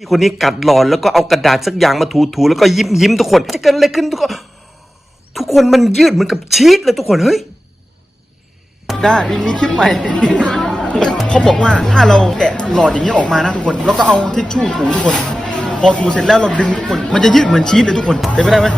พี่คนนี้กัดหลอนแล้วก็เอากระดาษสักอย่างมาถูๆแล้วก็ยิ้มยิ้มๆทุกคน จะเกิดอะไรขึ้นทุกคนทุกคนมันยืดเหมือนกับชีสเลยทุกคนเฮ้ยได้มีมีคลิปใหม่ เขาบอกว่าถ้าเราแกะหลอดอย่างนี้ออกมานะทุกคน แล้วก็เอาทิชชู่ถูทุกคน พอถูเสร็จแล้วเราดึงทุกคน มันจะยืดเหมือนชีสเลยทุกคนเป็นไปได้ไหม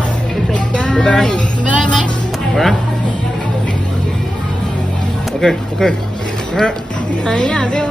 ไม่ได้ไม่ได้ไหมเอานะโอเคโอเคนะฮะไหนอะเบล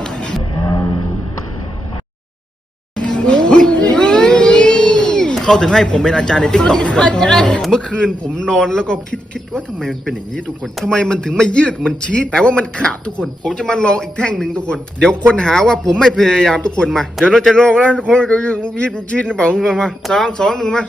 เขาถึงให้ผมเป็นอาจารย์ในติ๊กต็อกทุกคนอาจารย์เมื่อคืนผมนอนแล้วก็คิดคิดว่าทำไมมันเป็นอย่างนี้ทุกคนทำไมมันถึงไม่ยืดเหมือนชีสแต่ว่ามันขาดทุกคน ผมจะมาลองอีกแท่งหนึ่งทุกคน เดี๋ยวคนหาว่าผมไม่พยายามทุกคนมา เดี๋ยวเราจะลองแล้วทุกคนเดี๋ยวยืดชีสหรือเปล่าทุกคนมาสามสองหนึ่งมา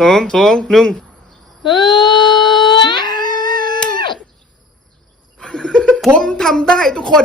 สองสองหนึ่งเฮ้ยผมทำได้ทุกคน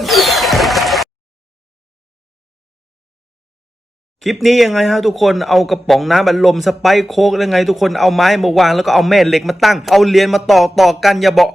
คลิปนี้ยังไงฮะทุกคนเอากระป๋องน้ำบัลลมสไปร์โคกยังไง ทุกคนเอาไม้มาวางแล้วก็เอาแม่เหล็กมาตั้ง เอาเหรียญมาต่อต่อกันอย่าบอก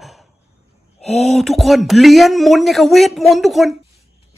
โอ้ทุกคนเหรียญหมุนอย่างกับเวทมนต์ทุกคน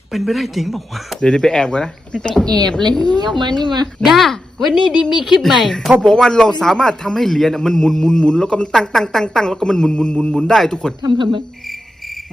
เป็นไปได้จริงเปล่าวะเดี๋ยวไปแอบกันนะไม่ต้องแอบแล้วมานี่มาด้าวันนี้ดีมีคลิปใหม่ เขาบอกว่าเราสามารถทำให้เหรียญอะมันหมุนหมุนหมุนแล้วก็มันตั้งตั้งตั้งตั้งแล้วก็มันหมุนหมุนหมุนหมุนได้ทุกคน ทำทำไม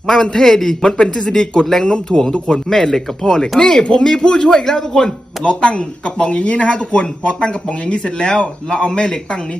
ไม่มันเท่ดี มันเป็นทฤษฎีกดแรงโน้มถ่วงทุกคนแม่เหล็กกับพ่อเหล็ก นี่ผมมีผู้ช่วยอีกแล้วทุกคน เราตั้งกระป๋องอย่างนี้นะฮะทุกคน พอตั้งกระป๋องอย่างนี้เสร็จแล้ว เราเอาแม่เหล็กตั้งนี้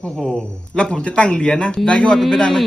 โอ้โห แล้วผมจะตั้งเหรียญนะ ได้แค่ว่าเป็นไปได้ไหมอื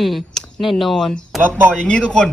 แน่นอน เราต่ออย่างนี้ทุกคน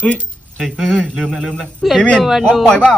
เฮ้ย เฮ้ยเฮ้ยเฮ้ยลืมนะลืมนะเพื่อนพี่มินตัวพร้อมดูปล่อยเปล่า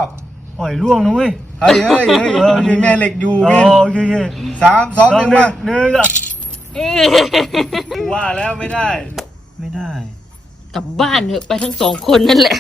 ปล่อยล่วงนะเว้ย เฮ้ยเฮ้ยเฮ้ยเออมันมีแม่เหล็กอยู่อ๋อมินโอเคโอเคสามสองหนึ่งมา หนึ่งอะ ว่าแล้วไม่ได้ ไม่ได้ กลับบ้านเถอะไปทั้งสองคนนั่นแหละ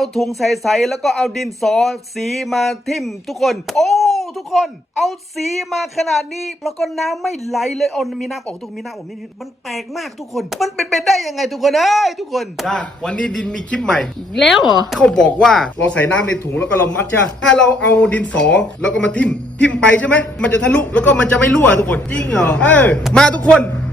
เอาถุงใส่ๆแล้วก็เอาดินสอสีมาทิ่มทุกคน โอ้ทุกคน เอาสีมาขนาดนี้ แล้วก็น้ำไม่ไหลเลยเอามีน้ำออกทุกคนมีน้ำออกนี่มันแปลกมากทุกคน มันเป็นไปได้ยังไงทุกคนเอ้ยทุกคนได้วันนี้ดินมีคลิปใหม่อีกแล้วเหรอเขาบอกว่าเราใส่น้ำในถุงแล้วก็เรามัดใช่ไหมถ้าเราเอาดินสอแล้วก็มาทิ่มทิ่มไปใช่ไหมมันจะทะลุแล้วก็มันจะไม่รั่วทุกคนจริงเหรอเออมาทุกคน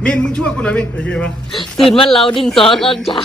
มินมึงช่วยกูหน่อยมินโอเคปะตื่นมาเราดินสอตอนเช้า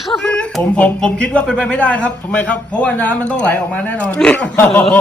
ผมผมผมคิดว่าเป็นไปไม่ได้ครับทำไมครับเพราะว่าน้ำมันต้องไหลออกมาแน่นอน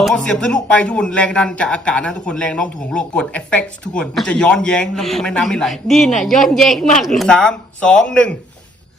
พอเสียบทะลุไปทุกคนแรงดันจากอากาศนะทุกคนแรงโน้องถ่วงโลกกดเอฟเฟกต์ทุกคนมันจะย้อนแย้งแล้วทำให้น้ำไม่ไหลดีน่ะย้อนแย้งมากเลยสามสองหนึ่ง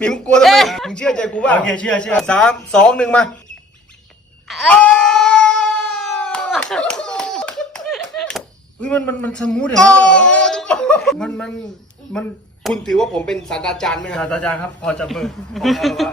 มินมึงกลัวทำไมมึงเชื่อใจกูว่าโอเคเชื่อเชื่อสามสองหนึ่งมาเฮ้ยมันมันมันสมูทอย่างโอ้นั้นเลยเหรอทุกคนมันมันมันคุณถือว่าผมเป็นศาสตราจารย์ไหมครับ ศาสตราจารย์ครับพอจับมือพอพอแล้ววะ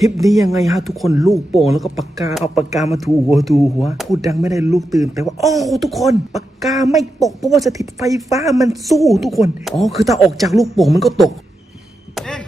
คลิปนี้ยังไงฮะทุกคนลูกโป่งแล้วก็ปากกาเอาปากกามาถูหัวถูหัวพูดดังไม่ได้ลูกตื่น แต่ว่าโอ้ทุกคนปากกาไม่ตกเพราะว่าสถิตไฟฟ้ามันสู้ทุกคนอ๋อคือถ้าออกจากลูกโป่งมันก็ตกเอ๊ะ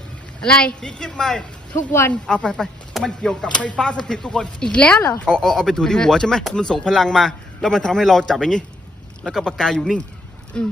อะไร มีคลิปใหม่ ทุกวันเอาไปไปมันเกี่ยวกับไฟฟ้าสถิตทุกคนอีกแล้วเหรอ เอาเอาเอาไปถูที่หัวใช่ไหมมันส่งพลังมา แล้วมันทำให้เราจับอย่างนี้ แล้วก็ปากกาอยู่นิ่ง อืม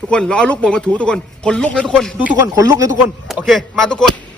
ทุกคนเราเอาลูกโป่งมาถูทุกคนคนลุกเลยทุกคนดูทุกคนคนลุกเลยทุกคนโอเค มาทุกคนเอ้า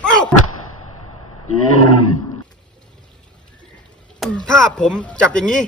ถ้าผมจับอย่างนี้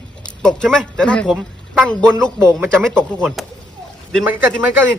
ตกใช่ไหม แต่ถ้าผมตั้งบนลูกโป่งมันจะไม่ตกทุกคน ดินมาใกล้ๆดินมาใกล้ๆดิน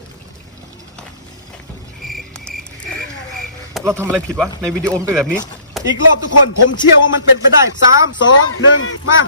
เราทำอะไรผิดวะ ในวิดีโอมันเป็นแบบนี้ อีกรอบทุกคน ผมเชื่อว่ามันเป็นไปได้สามสองหนึ่งมา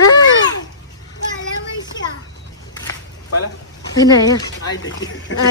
ว่าแล้วไม่เชื่อไปแล้ว ไปไหนอะไอ้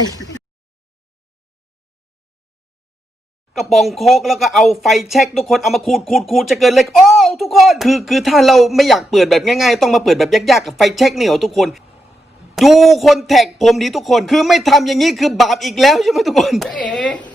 กไอ้กระป๋องโคกแล้วก็เอาไฟแช็กทุกคนเอามาขูดขูดขูดจะเกิดเล็กโอ้ทุกคนคือคือถ้าเราไม่อยากเปิดแบบง่ายๆ ต้องมาเปิดแบบยากๆกับไฟแช็กนี่เหรอทุกคน ดูคนแท็กผมดีทุกคนคือไม่ทำอย่างนี้คือบาปอีกแล้วใช่ไหมทุกคนเอ๋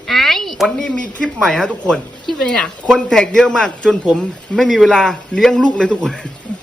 ไอ้วันนี้มีคลิปใหม่ฮะทุกคนคิดไปเลยน่ะคนแท็กเยอะมากจนผมไม่มีเวลาเลี้ยงลูกเลยทุกคน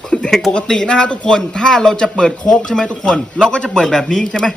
คนแท็กปกตินะฮะทุกคนถ้าเราจะเปิดโค้กใช่ไหมทุกคน เราก็จะเปิดแบบนี้ใช่ไหม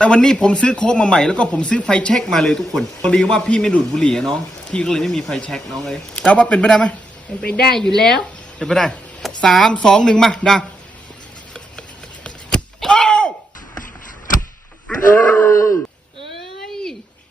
แต่วันนี้ผมซื้อโค้กมาใหม่แล้วก็ผมซื้อไฟแช็กมาเลยทุกคนพอดีว่าพี่ไม่ดูดบุหรี่อะน้องพี่ก็เลยไม่มีไฟแช็กน้องเลยแต่ว่าเป็นไปได้ไหมเป็นไปได้อยู่แล้ว เป็นไปได้สามสองหนึ่งมาดาอ้าวเอ้ย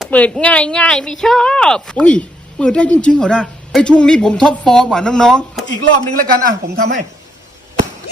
เปิดง่ายง่ายๆไม่ชอบ อุ้ยเปิดได้จริงๆเหรอดาไอช่วงนี้ผมท็อปฟอร์มอะน้องๆอีกรอบนึงแล้วกันอะผมทำให้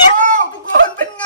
อ้าวทุกคนเป็นไง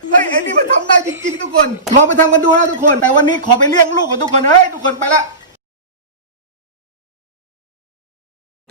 ส เฮ้ยไอ้นี่มันทำได้จริงๆทุกคนลองไปทำกันดูนะทุกคน แต่วันนี้ขอไปเลี้ยงลูกกับทุกคนเฮ้ยทุกคนไปละ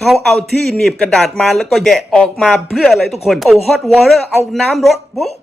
เขาเอาที่หนีบกระดาษมาแล้วก็แยะออกมาเพื่ออะไรทุกคนเอาฮอตวอเตอร์เอาน้ำรดปุ๊บ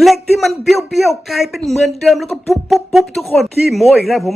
เหล็กที่มันเบี้ยวๆกลายเป็นเหมือนเดิมแล้วก็ปุ๊บปุ๊บปุ๊บทุกคนขี้โมอีกแล้วผม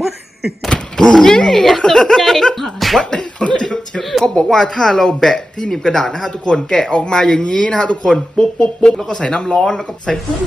ว่าอย่าตกใจ วัดเจ็บเจ็บเขาบอกว่าถ้าเราแบะที่หนีบกระดาษนะฮะทุกคนแกะออกมาอย่างนี้นะฮะทุกคนปุ๊บปุ๊บปุ๊บแล้วก็ใส่น้ำร้อนแล้วก็ใส่ปุ๊บ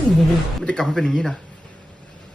มันจะกลับมาเป็นอย่างนี้นะ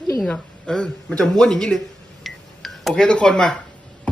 จริงเหรอ เออ มันจะม้วนอย่างนี้เลย โอเคทุกคนมา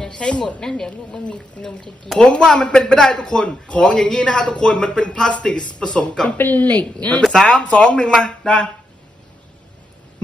อย่าใช้หมดนะ เดี๋ยวลูกไม่มีนมจะกิน ผมว่ามันเป็นไปได้ทุกคนของอย่างนี้นะฮะทุกคนมันเป็นพลาสติกผสมกับมันเป็นเหล็กไงมันเป็นสามสองหนึ่งมาได้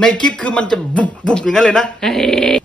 ในคลิปคือมันจะบุบบุบอย่างนั้นเลยนะ เฮ้ย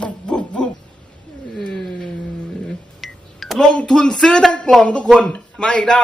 บุบบุบบุบ อืม ลงทุนซื้อทั้งกล่องทุกคนมาอีกนะ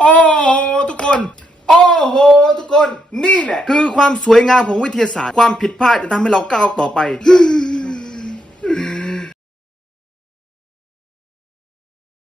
โอ้โหทุกคนโอ้โหทุกคนนี่แหละ คือความสวยงามของวิทยาศาสตร์ ความผิดพลาดจะทำให้เราก้าวต่อไป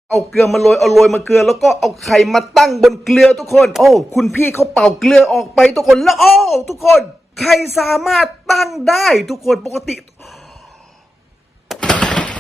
เอาเกลือมาโรยเอาโรยมาเกลือแล้วก็เอาไข่มาตั้งบนเกลือทุกคน โอ้คุณพี่เขาเป่าเกลือออกไปทุกคนแล้วโอ้ทุกคนไข่สามารถตั้งได้ทุกคนปกติ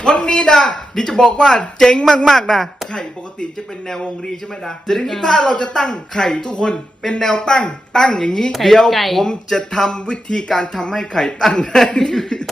วันนี้ดาดิจะบอกว่าเจ๋งมากๆนะไข่ปกติจะเป็นแนววงรีใช่ไหมดาแต่ทีนี้ถ้าเราจะตั้งไข่ทุกคนเป็นแนวตั้งตั้งอย่างนี้เดี๋ยวผมจะทำวิธีการทำให้ไข่ตั้งได้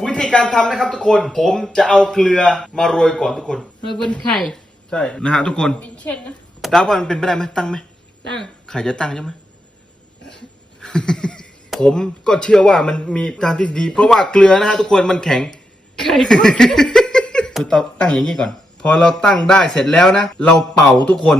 วิธีการทำนะครับทุกคน ผมจะเอาเกลือมาโรยก่อนทุกคน โรยบนไข่ใช่นะฮะทุกคนดินเช่นนะ ดาวว่ามันเป็นไปได้ไหมตั้งไหม ตั้ง ไข่จะตั้งใช่ไหม ผมก็เชื่อว่ามันมีทางที่ดี เพราะว่าเกลือนะฮะทุกคนมันแข็ง ไข่ คือต้องตั้งอย่างนี้ก่อน พอเราตั้งได้เสร็จแล้วนะ เราเป่าทุกคน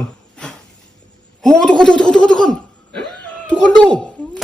โหทุกคนทุกคนทุกคนทุกคน ทุกคนดู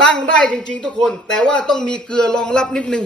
ตั้งได้จริง ๆ ทุกคน แต่ว่าต้องมีเกลือรองรับนิดนึง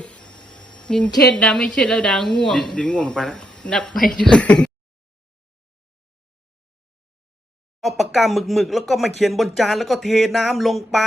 ดินเช่นดาไม่เช่นแล้วดาง่วง ดิดินง่วงไปแล้วนับไปด้วยเอาปากกาหมึกๆแล้วก็มาเขียนบนจานแล้วก็เทน้ำลงไป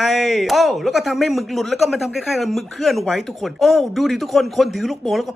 โอ้แล้วก็ทำให้หมึกหลุดแล้วก็มันทำคล้ายๆกับหมึกเคลื่อนไหวทุกคน โอ้ดูดิทุกคนคนถือลูกโป่งแล้วก็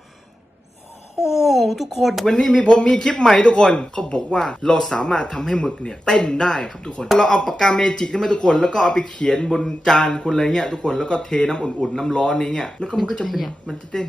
โอ้ทุกคนวันนี้มีผมมีคลิปใหม่ทุกคนเขาบอกว่าเราสามารถทำให้หมึกเนี่ยเต้นได้ครับทุกคน เราเอาปากกาเมจิกใช่ไหมทุกคน แล้วก็เอาไปเขียนบนจานคุณอะไรเงี้ยทุกคนแล้วก็เทน้ำอุ่นๆน้ำร้อนนี้เงี้ยแล้วก็มันก็จะเป็นมันจะเต้น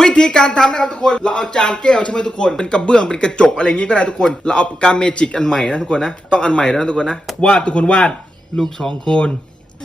วิธีการทำนะครับทุกคน เราเอาจานแก้วใช่ไหมทุกคน เป็นกระเบื้อง เป็นกระจกอะไรอย่างงี้ก็ได้ทุกคน เราเอาปากกาเมจิกอันใหม่นะทุกคนนะ ต้องอันใหม่แล้วนะทุกคนนะ วาดทุกคนวาด ลูกสองคน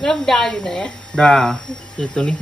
เริ่มดาอยู่ไหนอะดาเอตัวนี้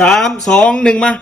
สามสองหนึ่งมา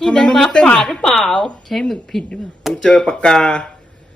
นี่ทำไมได้มันไม่มาเต้นฝาดหรือเปล่า ใช้หมึกผิดหรือเปล่า ผมเจอปากกา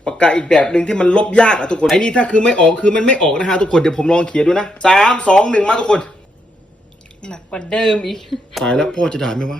ปากกาอีกแบบหนึ่งที่มันลบยากอะทุกคนไอ้นี่ถ้าคือไม่ออกคือมันไม่ออกนะฮะทุกคนเดี๋ยวผมลองเขียนดูนะสามสองหนึ่งมาทุกคน หนักกว่าเดิมอีกตายแล้วพ่อจะด่าไหมวะ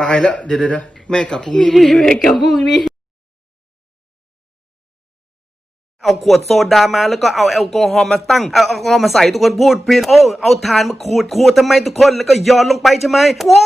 ตายแล้วเดี๋ยวเดี๋ยวเดี๋ยวแม่กลับพรุ่งนี้พอดีเลยเวกับพวกนี้ เอาขวดโซดามาแล้วก็เอาแอลกอฮอล์มาตั้งเอาแอลกอฮอล์มาใส่ทุกคนพูดผิดโอ้เอาถ่านมาขูดขูดทำไมทุกคนแล้วก็หยอดลงไปใช่ไหมโว้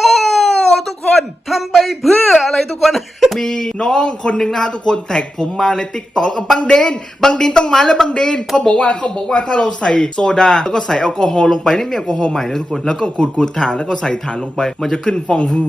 ทุกคนทำไปเพื่ออะไรทุกคน มีน้องคนหนึ่งนะฮะทุกคนแท็กผมมาในติ๊กต็อกกับบังเดน บังเดนต้องมาแล้วบังเดนเขาบอกว่าเขาบอกว่าถ้าเราใส่โซดา แล้วก็ใส่แอลกอฮอล์ลงไปนี่มีแอลกอฮอล์ใหม่นะทุกคนแล้วก็ขูดขูดถ่านแล้วก็ใส่ถ่านลงไป มันจะขึ้นฟองฟู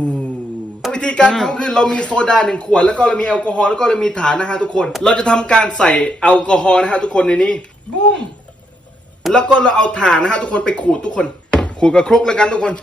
วิธีการทำคือเรามีโซดาหนึ่งขวด แล้วก็เรามีแอลกอฮอล์แล้วก็เรามีถ่านนะฮะทุกคน เราจะทำการใส่แอลกอฮอล์นะฮะทุกคนในนี้ บุ้ม แล้วก็เราเอาถ่านนะฮะทุกคนไปขูดทุกคน ขูดกับครกแล้วกันทุกคน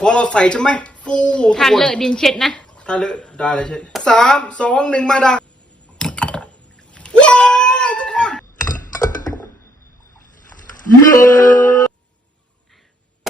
พอเราใส่ใช่ไหมฟูทุกทานคนเลอะดินเช็ดนะถ้าเลอะได้เลยเช่นสามสองหนึ่งมาดาว้าวทุกคน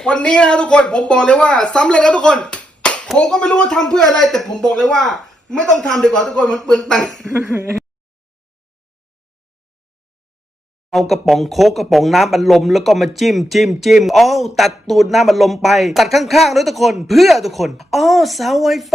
วันนี้นะทุกคนผมบอกเลยว่าสำเร็จแล้วทุกคน ผมก็ไม่รู้ว่าทำเพื่ออะไร แต่ผมบอกเลยว่า ไม่ต้องทำดีกว่าทุกคนมันเปลืองตังค์เอากระป๋องโคกกระป๋องน้ำอัดลมแล้วก็มาจิ้มจิ้มจิ้มโอ้ตัดตูดน้ำอัดลมไป ตัดข้างๆด้วยทุกคนเพื่อทุกคนอ๋อเสาไวไฟ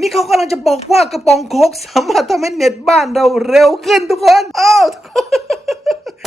นี่เขากำลังจะบอกว่ากระป๋องโคกสามารถทำให้เน็ตบ้านเราเร็วขึ้นทุกคนอ้าวทุกคน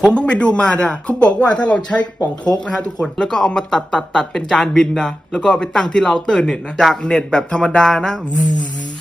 ผมเพิ่งไปดูมาดาเขาบอกว่าถ้าเราใช้กระป๋องโค้กนะฮะทุกคน แล้วก็เอามาตัดตัดตัดเป็นจานบินนะ แล้วก็เอาไปตั้งที่เราเตอร์เน็ตนะ จากเน็ตแบบธรรมดานะ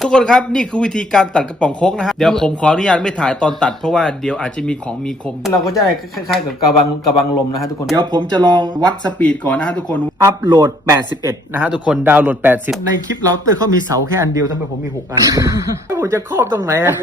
ทุกคนครับนี่คือวิธีการตัดกระป๋องโค้กนะฮะ เดี๋ยวผมขออนุญาตไม่ถ่ายตอนตัดเพราะว่าเดี๋ยวอาจจะมีของมีคม เราก็จะได้คล้ายๆกับกระบังกระบังลมนะฮะทุกคน เดี๋ยวผมจะลองวัดสปีดก่อนนะฮะทุกคน อัพโหลด 81 นะฮะทุกคน ดาวน์โหลด 80 ในคลิปเราเตอร์เขามีเสาแค่อันเดียวทำไมผมมี 6 อัน ผมจะครอบตรงไหนอะ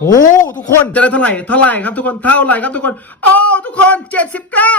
โอ้ทุกคนจะได้เท่าไหร่เท่าไหร่ครับทุกคนเท่าไหร่ครับทุกคนโอ้ทุกคนเจ็ดสิบเก้า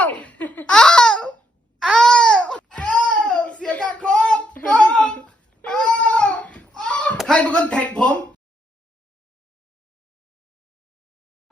อ้าวอ้าวอ้าวเสียการคกโคกอ้าวอ้าวใครเป็นคนแท็กผม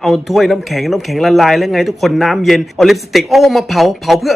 เอาถ้วยน้ำแข็งน้ำแข็งละลายแล้วไงทุกคนน้ำเย็นเอาลิปสติกโอ้มาเผาเผาเพื่อ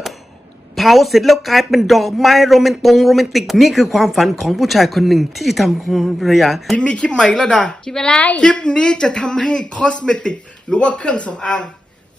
เผาเสร็จแล้วกลายเป็นดอกไม้โรแมนตงโรแมนติก นี่คือความฝันของผู้ชายคนหนึ่งที่จะทำของภรรยายินมีคลิปใหม่แล้วดาคิดอะไร คลิปนี้จะทำให้คอสเมติกหรือว่าเครื่องสำอาง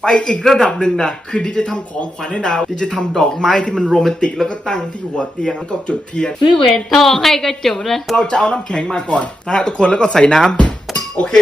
ไปอีกระดับหนึ่งนะ คือดีจะทำของขวัญให้ดาวดีจะทำดอกไม้ที่มันโรแมนติก แล้วก็ตั้งที่หัวเตียงแล้วก็จุดเทียน ซื้อแหวนทองให้ก็จบเลยเราจะเอาน้ำแข็งมาก่อนนะฮะทุกคนแล้วก็ใส่น้ำ โอเค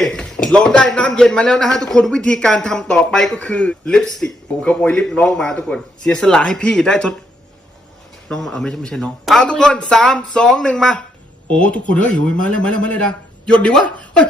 เราได้น้ำเย็นมาแล้วนะฮะทุกคนวิธีการทำต่อไปก็คือลิปสติกผมขโมยลิปน้องมาทุกคน เสียสละให้พี่ได้ทดน้องมาเอาไม่ใช่ไม่ใช่น้องเอาทุกคนสามสองหนึ่งมา โอ้ทุกคนเฮ้ยโอ้ยมาแล้วมาแล้วมาแล้วดาหยดดิวะเฮ้ย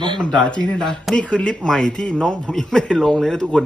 น้องมันด่าจริงเนี่ยนะนี่คือลิปใหม่ที่น้องผมยังไม่ได้ลงเลยนะทุกคน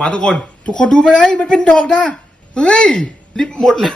มาทุกคน ทุกคนดูไปไอ้มันเป็นดอกดาเฮ้ยลิปหมดเลย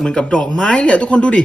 เหมือนกับดอกไม้เลยอะทุกคนดูดิ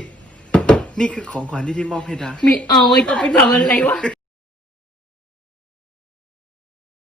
นี่คือของขวัญที่ที่มอบให้ดามีเอาไว้เอาไปทำอะไรวะ